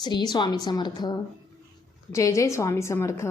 श्री स्वामी समर्थ. जय जय स्वामी समर्थ.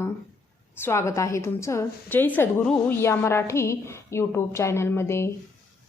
स्वागत आहे तुमचं जय सद्गुरू या मराठी यूट्यूब चॅनलमध्ये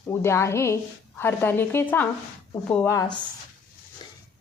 उद्या आहे हरतालिकेचा उपवास.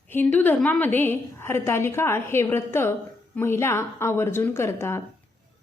हिंदू धर्मामध्ये हरतालिका हे व्रत महिला आवर्जून करतात.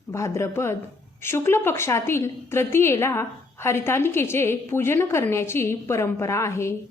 भाद्रपद शुक्ल पक्षातील तृतीयेला हरितालिकेचे पूजन करण्याची परंपरा आहे.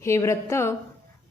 हे व्रत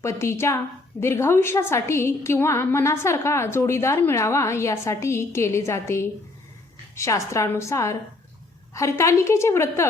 पतीच्या दीर्घायुष्यासाठी किंवा मनासारखा जोडीदार मिळावा यासाठी केले जाते. शास्त्रानुसार हरितालिकेचे व्रत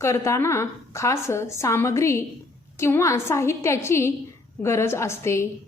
करताना खास सामग्री किंवा साहित्याची गरज असते.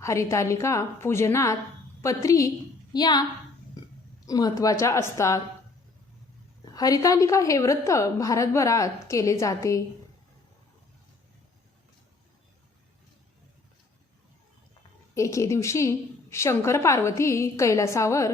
हरितालिका पूजनात पत्री या महत्त्वाच्या असतात. हरितालिका हे व्रत भारतभरात केले जाते. एके दिवशी शंकर पार्वती कैलासावर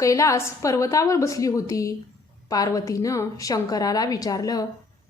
कैलास पर्वतावर बसली होती. पार्वतीनं शंकराला विचारलं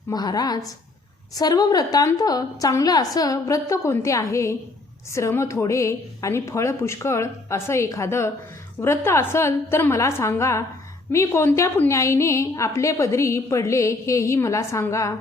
महाराज सर्व व्रतांत चांगलं असं व्रत कोणते आहे? श्रम थोडे आणि फळ पुष्कळ असं एखादं व्रत असल तर मला सांगा मी कोणत्या पुण्याईने आपले पदरी पडले हेही मला सांगा.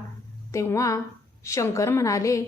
तेव्हा शंकर म्हणाले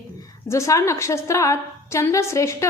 जसा नक्षत्रात चंद्रश्रेष्ठ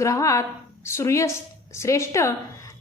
ग्रहात सूर्य श्रेष्ठ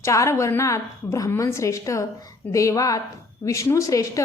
चार वर्णात ब्राह्मण श्रेष्ठ देवात विष्णू श्रेष्ठ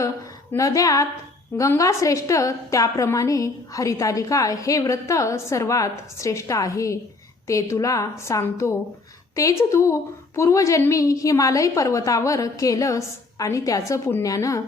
नद्यात गंगा श्रेष्ठ त्याप्रमाणे हरितालिका हे व्रत सर्वात श्रेष्ठ आहे. ते तुला सांगतो. तेच तू पूर्वजन्मी हिमालय पर्वतावर केलंस आणि त्याचं पुण्यानं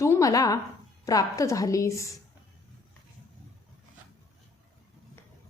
तू मला प्राप्त झालीस.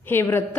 हे व्रत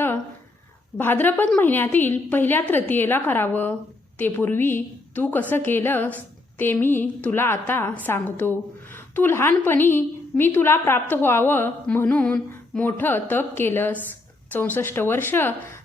भाद्रपद महिन्यातील पहिल्या तृतीयेला करावं. ते पूर्वी तू कसं केलंस ते मी तुला आता सांगतो. तू लहानपणी मी तुला प्राप्त व्हावं म्हणून मोठं तप केलंस. चौसष्ट वर्ष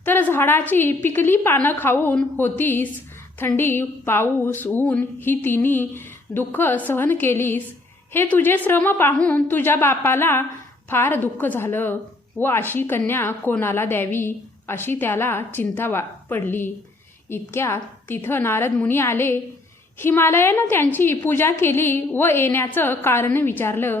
तर झाडाची पिकली पानं खाऊन होतीस. थंडी पाऊस ऊन ही तिन्ही दुःख सहन केलीस. हे तुझे श्रम पाहून तुझ्या बापाला फार दुःख झालं व अशी कन्या कोणाला द्यावी? अशी त्याला चिंता वा पडली. इतक्यात तिथं नारद मुनी आले. हिमालयानं त्यांची पूजा केली व येण्याचं कारण विचारलं.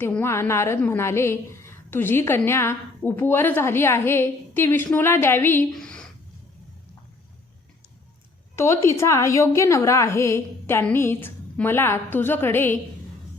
तेव्हा नारद म्हणाले तुझी कन्या उपवर झाली आहे. ती विष्णूला द्यावी. तो तिचा योग्य नवरा आहे. त्यांनीच मला तुझ्याकडे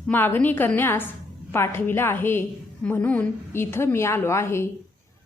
मागणी करण्यास पाठविला आहे. म्हणून इथं मी आलो आहे.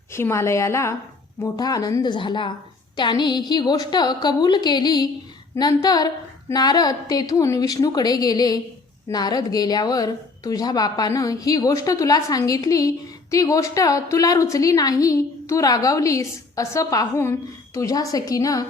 हिमालयाला मोठा आनंद झाला. त्याने ही गोष्ट कबूल केली. नंतर नारद तेथून विष्णूकडे गेले. नारद गेल्यावर तुझ्या बापानं ही गोष्ट तुला सांगितली. ती गोष्ट तुला रुचली नाही. तू रागावलीस असं पाहून तुझ्या सखीनं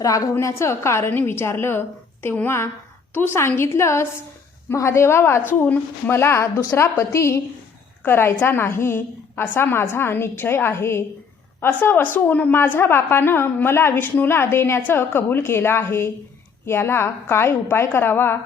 रागवण्याचं कारण विचारलं. तेव्हा तू सांगितलंस महादेवा वाचून मला दुसरा पती करायचा नाही असा माझा निश्चय आहे. असं असून माझ्या बापानं मला विष्णूला देण्याचं कबूल केलं आहे. याला काय उपाय करावा?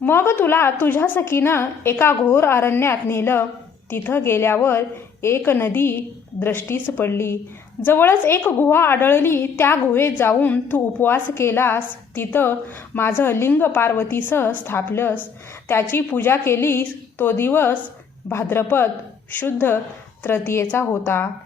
मग तुला तुझ्या सखीनं एका घोर अरण्यात नेलं. तिथं गेल्यावर एक नदी दृष्टीस पडली. जवळच एक गुहा आढळली. त्या गुहेत जाऊन तू उपवास केलास. तिथं माझं लिंग पार्वतीसह स्थापलंस. त्याची पूजा केलीस. तो दिवस भाद्रपद शुद्ध तृतीयेचा होता.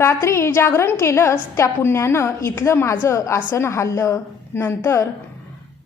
रात्री जागरण केलंस त्या पुण्यानं इथलं माझं आसन हाललं नंतर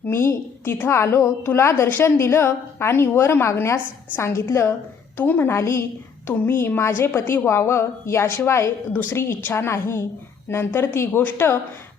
मी तिथं आलो तुला दर्शन दिलं आणि वर मागण्यास सांगितलं. तू म्हणाली तुम्ही माझे पती व्हावं याशिवाय दुसरी इच्छा नाही. नंतर ती गोष्ट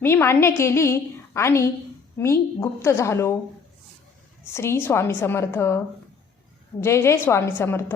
मी मान्य केली आणि मी गुप्त झालो. श्री स्वामी समर्थ. जय जय स्वामी समर्थ.